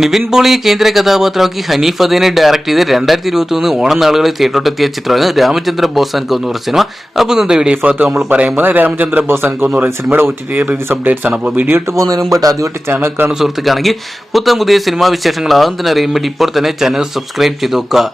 നിവിൻ പോളിയെ കേന്ദ്ര കഥാപാത്രമാക്കി ഹനീഫ് അദീനെ ഡയറക്ട് ചെയ്ത് രണ്ടായിരത്തി ഇരുപത്തി മൂന്ന് ഓണം നാളുകളിൽ തിയേറ്ററിലെത്തിയ ചിത്രമാണ് രാമചന്ദ്ര ബോസ് എന്ന് പറഞ്ഞ സിനിമ. അപ്പോൾ ഇന്നത്തെ വീഡിയോ ഭാഗത്ത് നമ്മൾ പറയാൻ പോകുന്നത് രാമചന്ദ്ര ബോസ് എന്ന് പറയുന്ന സിനിമയുടെ ഒ റിലീസ് അപ്ഡേറ്റ്സ് ആണ്. അപ്പോൾ വീഡിയോ ഇട്ട് പോകുന്നതിന് മുമ്പ് ആദ്യമായിട്ട് ചാനൽ കാണുന്ന സുഹൃത്തുക്കാണെങ്കിൽ പുത്തൻ പുതിയ സിനിമാ വിശേഷങ്ങൾ ആദ്യം തന്നെ അറിയാൻ വേണ്ടി ഇപ്പോൾ തന്നെ ചാനൽ സബ്സ്ക്രൈബ് ചെയ്ത് നോക്കുക.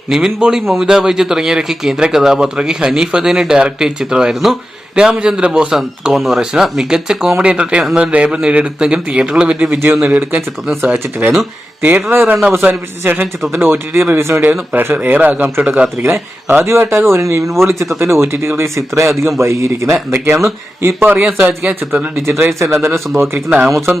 നിവിൻ പോളി മമിത വൈദ്യ തുടങ്ങിയവരൊക്കെ കേന്ദ്ര കഥാപാത്രമാക്കി ഹനീഫ് അദീനെ ഡയറക്ട് ചെയ്ത ചിത്രമായിരുന്നു. രാമചന്ദ്ര ബോസ് എന്ന് പറയുന്ന മികച്ച കോമഡി എന്റർടൈൻ എന്ന ലേബൽ നേടിയെടുത്തെങ്കിലും തിയേറ്ററിൽ വലിയ വിജയം നേടിയെടുക്കാൻ ചിത്രത്തിന് സാധിച്ചിട്ടില്ലായിരുന്നു. തിയേറ്ററിൽ റൺ അവസാനിപ്പിച്ച ശേഷം ചിത്രത്തിന്റെ ഒ ടി ടി റിലീസിന് വേണ്ടിയായിരുന്നു പ്രേക്ഷകർ ഏറെ ആകാംക്ഷയോടെ കാത്തിരിക്കുന്നത്. ആദ്യമായിട്ടാണ് ഒരു നിവിൻ പോളി ചിത്രത്തിന്റെ ഒ ടി ടി റിലീസ് ഇത്രയും അധികം വൈകിയിരിക്കുന്നത്. എന്തൊക്കെയാണ്? ഇപ്പോൾ അറിയാൻ സാധിക്കുക ചിത്രത്തിന്റെ ഡിജിറ്റലൈസ് എല്ലാം തന്നെ സ്വന്തമാക്കിയിരിക്കുന്ന ആമസോൺ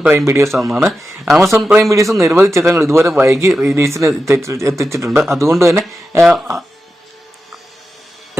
പ്രൈം വീഡിയോസ് എന്നാണ് ആമസോൺ പ്രൈം വീഡിയോസ് നിരവധി ചിത്രങ്ങൾ ഇതുപോലെ വൈകി റിലീസിന് എത്തിച്ചിട്ടുണ്ട്. അതുകൊണ്ട് തന്നെ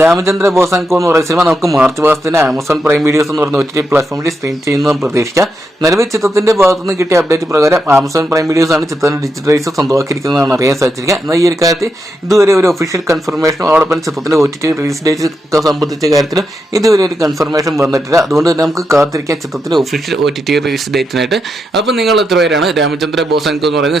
രാമചന്ദ്ര കോ എന്ന് പറയുന്ന സിനിമ നമുക്ക് മാർച്ച് മാസത്തിന് ആമസോൺ പ്രൈം വീഡിയോസ് എന്ന് പറയുന്ന ഒ ടി പ്ലാറ്റ്ഫോമിൽ സ്ട്രീം ചെയ്യുന്നതും പ്രതീക്ഷിക്കാം. നിലവിൽ ചിത്രത്തിന്റെ ഭാഗത്തുനിന്ന് കിട്ടിയ അപ്ഡേറ്റ് പ്രകാരം ആമസോൺ പ്രൈം വീഡിയോസ് ആണ് ചിത്രത്തിന്റെ ഡിജിറ്റലൈസ് സ്വന്തമാക്കിയിരിക്കുന്നതാണ് അറിയാൻ സാധിച്ചിരിക്കുക എന്നാൽ ഈ ഒരു കാര്യത്തിൽ ഇതുവരെ ഒരു ഒഫീഷ്യൽ കൺഫർമേഷനും അതോടൊപ്പം ചിത്രത്തിന്റെ O T T release date സംബന്ധിച്ച കാര്യത്തിൽ ഇതുവരെ ഒരു കൺഫർമേഷൻ വന്നിട്ടില്ല. അതുകൊണ്ട് തന്നെ നമുക്ക് കാത്തിരിക്കാം ചിത്രത്തിന്റെ official O T T release ഡേറ്റിനായിട്ട് അപ്പോൾ നിങ്ങൾ എത്ര പേരാണ് രാമചന്ദ്ര ബോസാൻകോ എന്ന് പറയുന്ന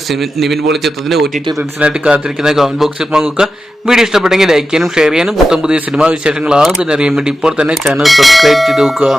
നിവിൻ പോളി ചിത്രത്തിന്റെ ഒ ടി ടി റിലീസിനായിട്ട് കാത്തിരിക്കുന്ന കമന്റ് ബോക്സിൽ പങ്കുവെക്കുക. വീഡിയോ ഇഷ്ടപ്പെട്ടെങ്കിൽ ലൈക്ക് ചെയ്യാനും ഷെയർ ചെയ്യാനും പുത്തം പുതിയ സിനിമാ വിശേഷങ്ങൾ ആദ്യം അറിയാൻ വേണ്ടി ഇപ്പോൾ തന്നെ ചാനൽ സബ്സ്ക്രൈബ് ചെയ്ത് നോക്കുക